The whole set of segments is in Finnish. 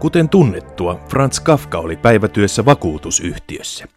Kuten tunnettua, Franz Kafka oli päivätyössä vakuutusyhtiössä.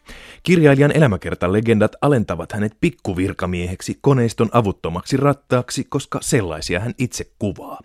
Kirjailijan elämäkertalegendat alentavat hänet pikkuvirkamieheksi koneiston avuttomaksi rattaaksi, koska sellaisia hän itse kuvaa.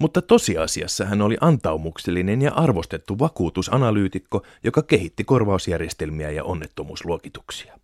Mutta tosiasiassa hän oli antaumuksellinen ja arvostettu vakuutusanalyytikko, joka kehitti korvausjärjestelmiä ja onnettomuusluokituksia.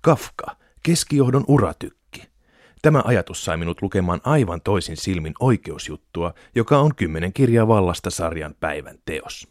Kafka, keskijohdon uratykki. Tämä ajatus sai minut lukemaan aivan toisin silmin oikeusjuttua, joka on kymmenen kirjaa vallasta sarjan päivän teos.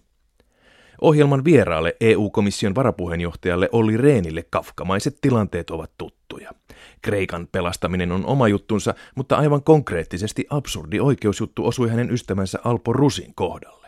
Ohjelman vieraalle EU-komission varapuheenjohtajalle Olli Reenille kafkamaiset tilanteet ovat tuttuja. Kreikan pelastaminen on oma juttunsa, mutta aivan konkreettisesti absurdi oikeusjuttu osui hänen ystävänsä Alpo Rusin kohdalle.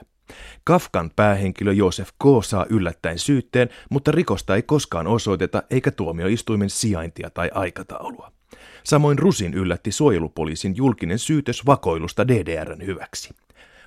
Kafkan päähenkilö Josef K. saa yllättäen syytteen, mutta rikosta ei koskaan osoiteta eikä tuomioistuimen sijaintia tai aikataulua. Samoin Rusin yllätti suojelupoliisin julkinen syytös vakoilusta DDRn hyväksi.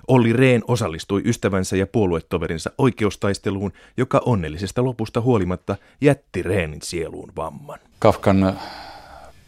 Olli Rehn osallistui ystävänsä ja puoluetoverinsa oikeustaisteluun, joka onnellisesta lopusta huolimatta jätti Rehnin sieluun vamman. Kafkan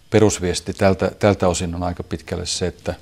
perusviesti tältä, tältä osin on aika pitkälle se, että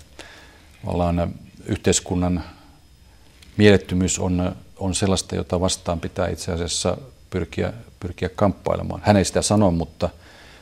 yhteiskunnan mielettömyys on, on sellaista, jota vastaan pitää itse asiassa pyrkiä, pyrkiä kamppailemaan. Hän ei sitä sano, mutta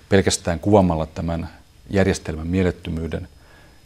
pelkästään kuvaamalla tämän järjestelmän mielettömyyden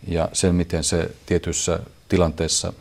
ja sen, miten se tietyissä tilanteissa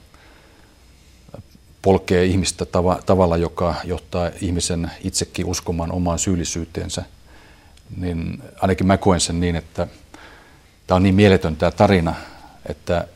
polkee ihmistä tava, tavalla, joka johtaa ihmisen itsekin uskomaan omaan syyllisyyteensä, niin ainakin mä koen sen niin, että tämä on niin mieletön tämä tarina, että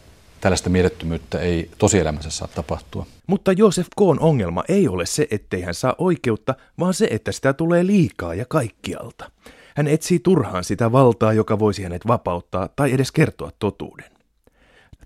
tällaista mielettömyyttä ei tosielämässä saa tapahtua. Mutta Josef Koon ongelma ei ole se, ettei hän saa oikeutta, vaan se, että sitä tulee liikaa ja kaikkialta. Hän etsii turhaan sitä valtaa, joka voisi hänet vapauttaa tai edes kertoa totuuden.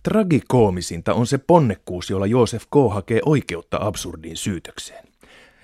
Tragikoomisinta on se ponnekkuus, jolla Joosef K. hakee oikeutta absurdiin syytökseen.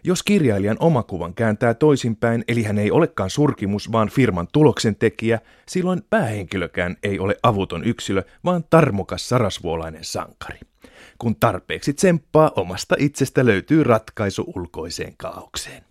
Jos kirjailijan omakuvan kääntää toisinpäin, eli hän ei olekaan surkimus, vaan firman tuloksentekijä, silloin päähenkilökään ei ole avuton yksilö, vaan tarmokas sarasvuolainen sankari. Kun tarpeeksi tsemppaa, omasta itsestä löytyy ratkaisu ulkoiseen kaaukseen.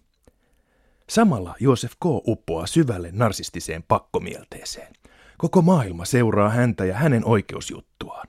Samalla Joosef K. uppoaa syvälle narsistiseen pakkomielteeseen. Koko maailma seuraa häntä ja hänen oikeusjuttuaan.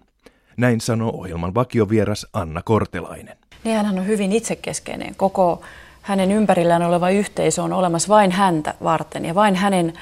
Näin sanoo ohjelman vakiovieras Anna Kortelainen. Niin hän on hyvin itsekeskeinen. Koko hänen ympärillään oleva yhteisö on olemassa vain häntä varten ja vain hänen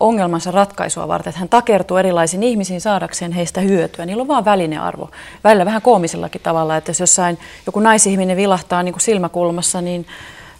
ongelmansa ratkaisua varten. Että hän takertuu erilaisiin ihmisiin saadakseen heistä hyötyä. Niillä on vain välinearvo. Välillä vähän koomisellakin tavalla, että jos jossain joku naisihminen vilahtaa niin kuin silmäkulmassa, niin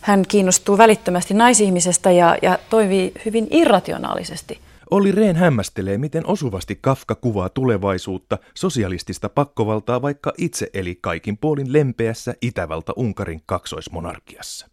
hän kiinnostuu välittömästi naisihmisestä ja, ja toimii hyvin irrationaalisesti. Olli Rehn hämmästelee, miten osuvasti Kafka kuvaa tulevaisuutta, sosialistista pakkovaltaa, vaikka itse eli kaikin puolin lempeässä Itävalta-Unkarin kaksoismonarkiassa.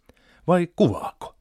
Vai kuvaako?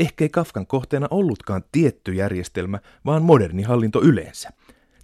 Ehkä ei Kafkan kohteena ollutkaan tietty järjestelmä, vaan moderni hallinto yleensä.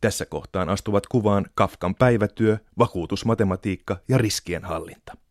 Tässä kohtaan astuvat kuvaan Kafkan päivätyö, vakuutusmatematiikka ja riskienhallinta.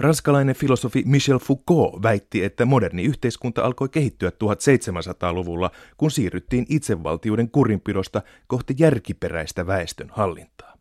Ranskalainen filosofi Michel Foucault väitti, että moderni yhteiskunta alkoi kehittyä 1700-luvulla, kun siirryttiin itsevaltiuden kurinpidosta kohti järkiperäistä väestön hallintaa.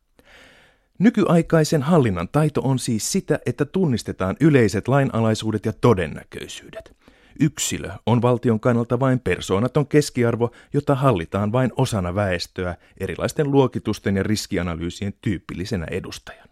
Nykyaikaisen hallinnan taito on siis sitä, että tunnistetaan yleiset lainalaisuudet ja todennäköisyydet. Yksilö on valtion kannalta vain persoonaton keskiarvo, jota hallitaan vain osana väestöä erilaisten luokitusten ja riskianalyysien tyypillisenä edustajana.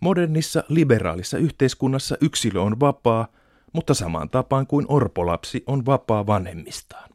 Modernissa liberaalissa yhteiskunnassa yksilö on vapaa, mutta samaan tapaan kuin orpolapsi on vapaa vanhemmistaan.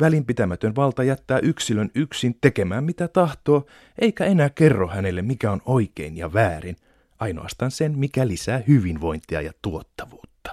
Välinpitämätön valta jättää yksilön yksin tekemään mitä tahtoo, eikä enää kerro hänelle mikä on oikein ja väärin, ainoastaan sen mikä lisää hyvinvointia ja tuottavuutta.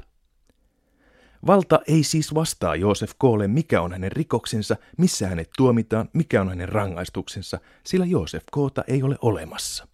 Valta ei siis vastaa Joosef Koolle, mikä on hänen rikoksensa, missä hänet tuomitaan, mikä on hänen rangaistuksensa, sillä Joosef Koota ei ole olemassa.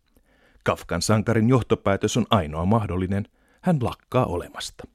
Kafkan sankarin johtopäätös on ainoa mahdollinen. Hän lakkaa olemasta.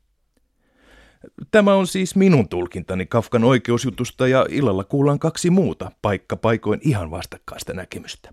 Tämä on siis minun tulkintani Kafkan oikeusjutusta ja illalla kuullaan kaksi muuta paikka paikoin ihan vastakkaista näkemystä.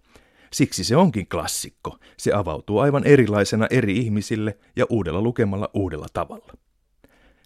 Siksi se onkin klassikko. Se avautuu aivan erilaisena eri ihmisille ja uudella lukemalla uudella tavalla.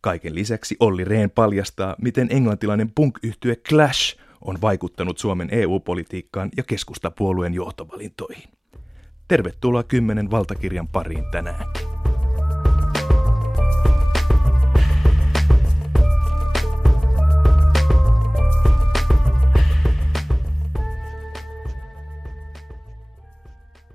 Kaiken lisäksi Olli Rehn paljastaa, miten englantilainen punk-yhtye Clash on vaikuttanut Suomen EU-politiikkaan ja keskustapuolueen johtovalintoihin. Tervetuloa kymmenen valtakirjan pariin tänään.